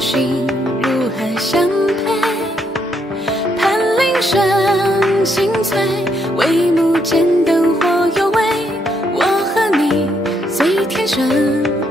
心如何相配盘铃声清脆帷幕间灯火幽微我和你最天生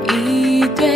一对。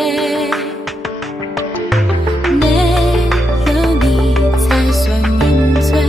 没了你才算原醉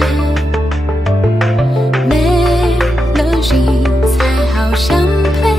没了心才好相配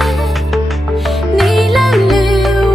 你褴褛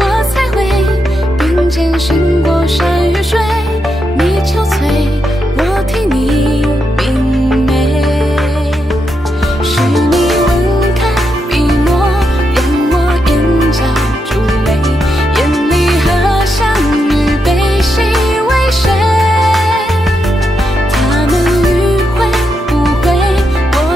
我彩绘并肩行